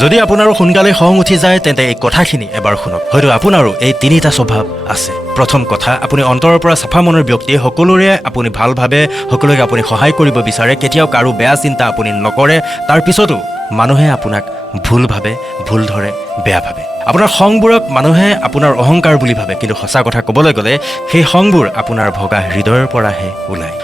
যদি আপোনাৰো সোনকালে খং উঠি যায় তেন্তে এই কথাখিনি এবাৰ শুনক। হয়তো আপোনাৰো এই তিনিটা স্বভাৱ আছে। প্ৰথম কথা আপুনি অন্তৰৰ পৰা চাফা মনৰ ব্যক্তি সকলোৰে আপুনি ভালভাৱে সকলোকে আপুনি সহায় কৰিব বিচাৰে কেতিয়াও কাৰো বেয়া চিন্তা আপুনি নকৰে তাৰ পিছতো মানুহে আপোনাক ভুল ভাবে ভুল ধৰে বেয়া ভাবে। আপোনাৰ খংবোৰক মানুহে আপোনাৰ অহংকাৰ বুলি ভাবে কিন্তু সঁচা কথা ক'বলৈ গ'লে সেই খংবোৰ আপোনাৰ ভগা হৃদয়ৰ পৰাহে ওলায়।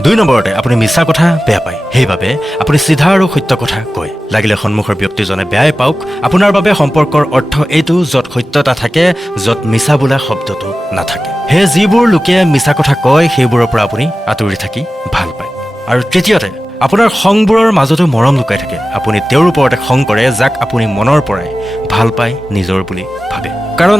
দুই নম্বৰতে আপুনি মিছা কথা বেয়া পায়। সেইবাবে আপুনি চিধা আৰু সত্য কথা কয়। লাগিলে সন্মুখৰ ব্যক্তিজনে বেয়াই পাওক আপোনাৰ বাবে সম্পৰ্কৰ অৰ্থ এইটো য'ত সত্যতা থাকে য'ত মিছা বোলা শব্দটো নাথাকে। সেয়ে যিবোৰ লোকে মিছা কথা কয় সেইবোৰৰ পৰা আপুনি আঁতৰি থাকি ভাল পায়। আৰু তৃতীয়তে আপোনাৰ খংবোৰৰ মাজতো মৰম লুকাই থাকে। আপুনি তেওঁৰ ওপৰতে খং কৰে যাক আপুনি মনৰ পৰাই ভাল পায় নিজৰ বুলি ভাবে। কাৰণ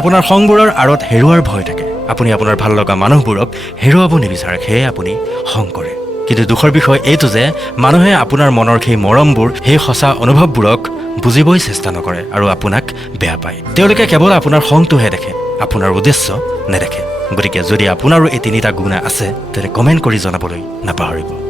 আপোনাৰ খংবোৰৰ আঁৰত হেৰুৱাৰ ভয় থাকে। আপুনি আপোনাৰ ভালো লগা মানুহবোৰক হেৰুৱাব নিবিচাৰে, সেয়ে আপুনি খং কৰে। কিন্তু দুখৰ বিষয় এইটো যে মানুহে আপোনাৰ মনৰ সেই মৰমবোৰ, সেই সঁচা অনুভৱবোৰক বুজিবই চেষ্টা নকৰে আৰু আপোনাক বেয়া পায়। তেওঁলোকে কেৱল আপোনাৰ খংটোহে দেখে, আপোনাৰ উদ্দেশ্য নেদেখে। গতিকে যদি আপোনাৰো এই তিনিটা গুণ আছে, তেন্তে কমেণ্ট কৰি জনাবলৈ নাপাহৰিব।